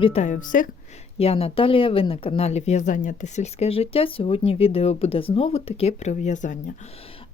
Вітаю всіх! Я Наталія, ви на каналі В'язання та сільське життя. Сьогодні відео буде знову таке про в'язання.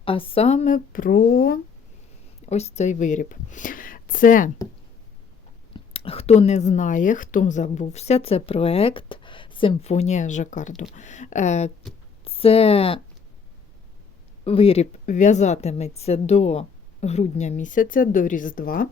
А саме про ось цей виріб. Це, хто не знає, хто забувся, це проект Симфонія Жакарду. Е, Це виріб в'язатиметься до грудня місяця, до Різдва.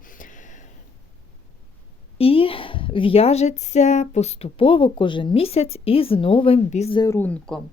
І в'яжеться поступово кожен місяць із новим візерунком.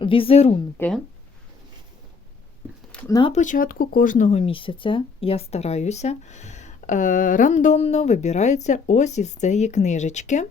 Візерунки. На початку кожного місяця я стараюся е, рандомно вибираються ось із цієї книжечки.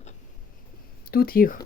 Тут їх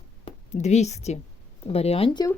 200 варіантів.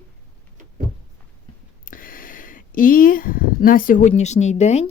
І на сьогоднішній день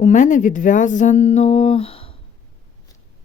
у мене відв'язано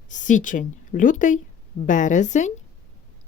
січень, лютий, березень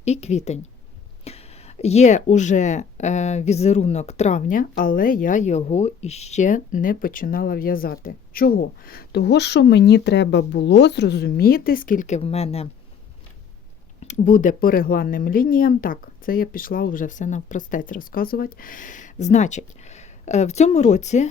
і квітень. Є уже е, візерунок травня, але я його іще не починала в'язати. Чого? Того, що мені треба було зрозуміти, скільки в мене буде по регланним лініям. Так, це я пішла вже все навпростець розказувати. Значить, в цьому році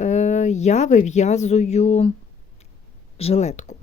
е, я вив'язую жилетку.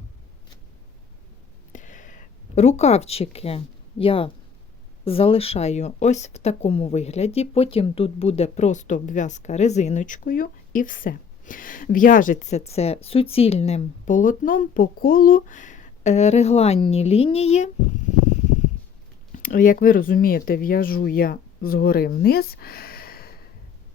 Рукавчики я залишаю ось в такому вигляді, потім тут буде просто обв'язка резиночкою і все. В'яжеться це суцільним полотном по колу е, регланні лінії. Як ви розумієте, в'яжу я згори вниз.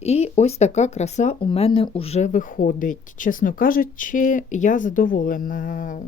І ось така краса у мене вже виходить. Чесно кажучи, я задоволена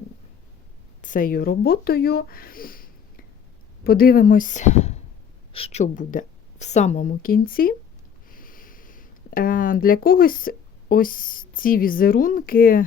цією роботою. Подивимось, що буде в самому кінці. Е, Для когось ось ці візерунки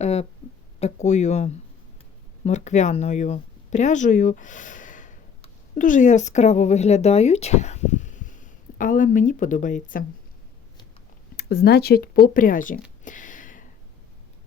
е, такою морквяною пряжею дуже яскраво виглядають але мені подобається. Значить, по пряжі.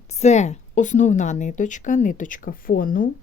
Це основна ниточка, ниточка фону.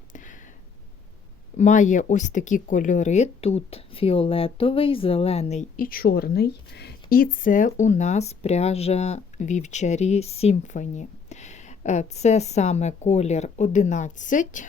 Має ось такі кольори: тут фіолетовий, зелений і чорний. І це у нас пряжа вівчарі Symphony. Це саме колір 11,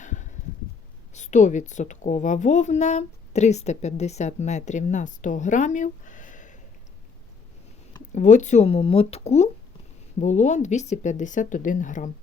100% вовна, 350 метрів на 100 грамів в оцьому мотку було 251 грам.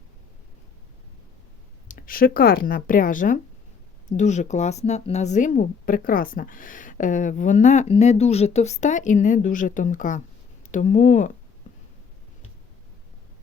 Шикарна пряжа, дуже класна, на зиму прекрасна. Е, вона не дуже товста і не дуже тонка, тому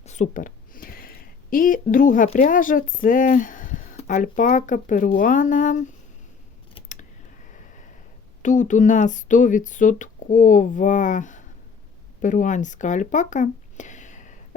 супер. І друга пряжа це альпака перуана. Тут у нас 100% перуанська альпака.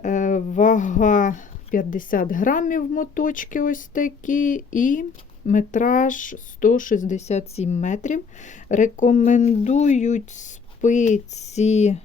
Е, вага 50 грамів моточки ось такі, і метраж 167 метрів. Рекомендують спиці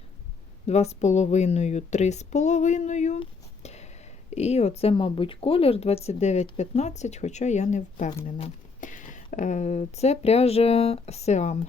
2,5-3,5. І оце, мабуть, колір 29-15, хоча я не впевнена. Е, це пряжа Сеам.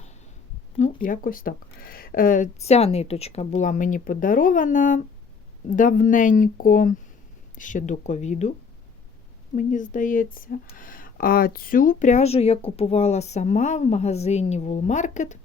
Ну, якось так. Е, ця ниточка була мені подарована давненько, ще до ковіду, мені здається. А цю пряжу я купувала сама в магазині Woolmarket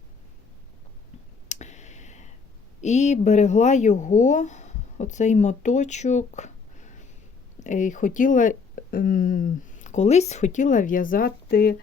і берегла його, оцей моточок, і хотіла колись хотіла в'язати Е,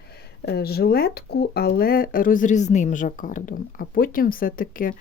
жилетку, але розрізним жакардом. А потім все-таки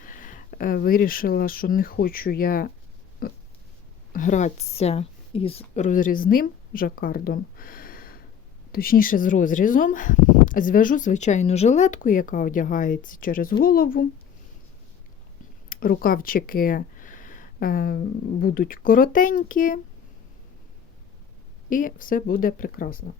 е, вирішила, що не хочу я е, гратися із розрізним жакардом, точніше, з розрізом. Зв'яжу звичайну жилетку, яка одягається через голову. Рукавчики будуть коротенькі і все буде прекрасно.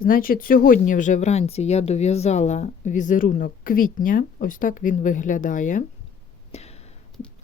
Значить, сьогодні вже вранці я дов'язала візерунок квітня, ось так він виглядає.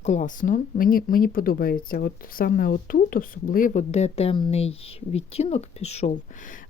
класно. Мені мені подобається. От Саме отут, особливо, де темний відтінок пішов,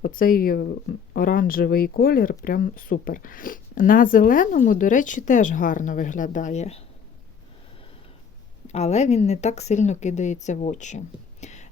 оцей е, оранжевий колір прям супер. На зеленому, до речі, теж гарно виглядає. Але він не так сильно кидається в очі.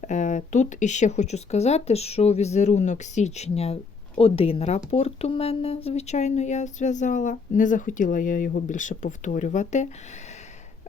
Е, Тут іще хочу сказати, що візерунок січня один рапорт у мене, звичайно, я зв'язала. Не захотіла я його більше повторювати.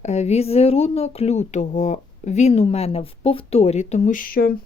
Е, Візерунок лютого, він у мене в повторі, тому що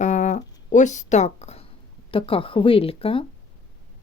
е, ось так, така хвилька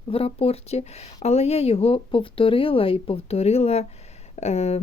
в рапорті, але я його повторила і повторила е,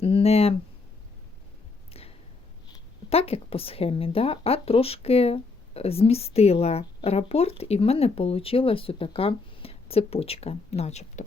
не так, як по схемі, да, а трошки змістила рапорт, і в мене вийшла така цепочка, начебто.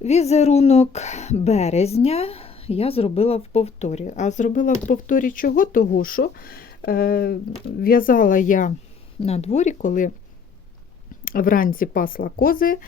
Візерунок березня я зробила в повторі. А зробила в повторі чого? Того, що е, в'язала я на дворі, коли вранці пасла кози,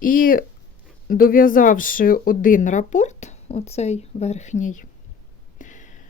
і дов'язавши один рапорт, оцей верхній,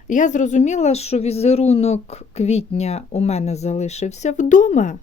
я зрозуміла, що візерунок квітня у мене залишився вдома,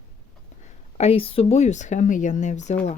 а із собою схеми я не взяла.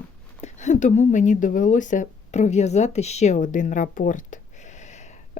Тому мені довелося пров'язати ще один рапорт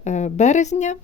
е, березня.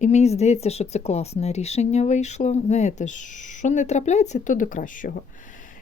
І мені здається, що це класне рішення вийшло. Знаєте, що не трапляється, то до кращого.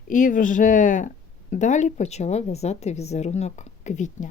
І вже далі почала в'язати візерунок квітня.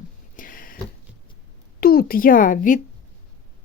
Тут я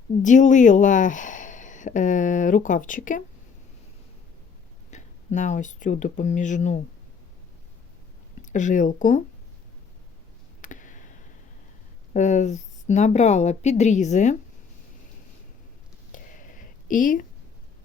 відділила е, рукавчики на ось цю допоміжну жилку, е, набрала підрізи. І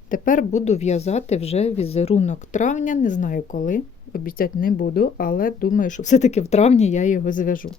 тепер буду в'язати вже візерунок травня, не знаю коли, обіцяти не буду, але думаю, що все-таки в травні я його зв'яжу.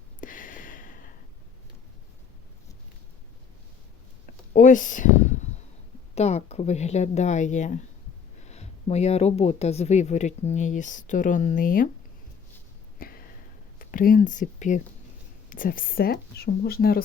Ось так виглядає моя робота з виворотньої сторони. В принципі, це все, що можна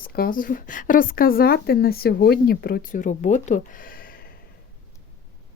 розказати на сьогодні про цю роботу.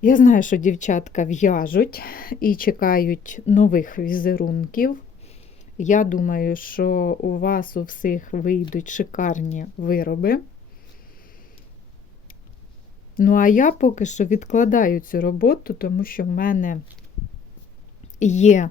Я знаю, що дівчатка в'яжуть і чекають нових візерунків. Я думаю, що у вас у всіх вийдуть шикарні вироби. Ну, а я поки що відкладаю цю роботу, тому що в мене є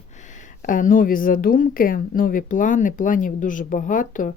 е, нові задумки, нові плани, планів дуже багато.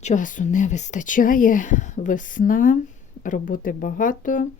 Часу не вистачає, весна, роботи багато,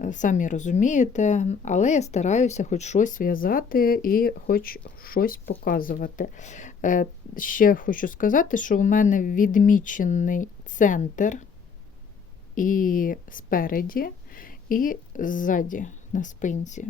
е, самі розумієте, але я стараюся хоч щось в'язати і хоч щось показувати. Е, ще хочу сказати, що у мене відмічений центр і спереді, і ззаді на спинці.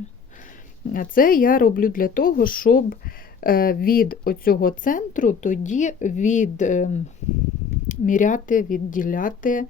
Це я роблю для того, щоб е, від оцього центру тоді відміряти, е, відділяти, е,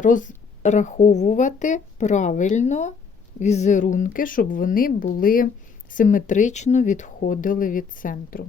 розраховувати правильно візерунки, щоб вони були симетрично відходили від центру.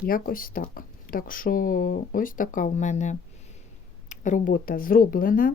Якось так. Так що, ось така в мене робота зроблена.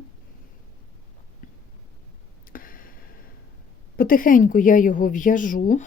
Потихеньку я його в'яжу.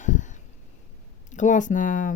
Класна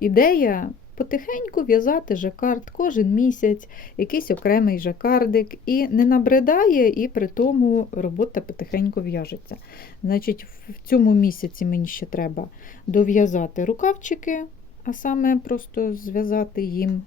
ідея потихеньку в'язати жакард кожен місяць, якийсь окремий жакардик, і не набридає, і при тому робота потихеньку в'яжеться. Значить, в цьому місяці мені ще треба дов'язати рукавчики, а саме просто зв'язати їм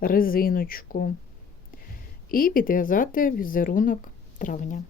резиночку, і відв'язати візерунок травня.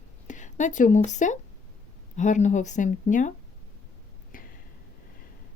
На цьому все. Гарного всім дня,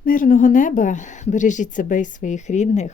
мирного неба, бережіть себе і своїх рідних.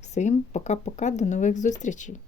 Всім пока-пока, до нових зустрічей!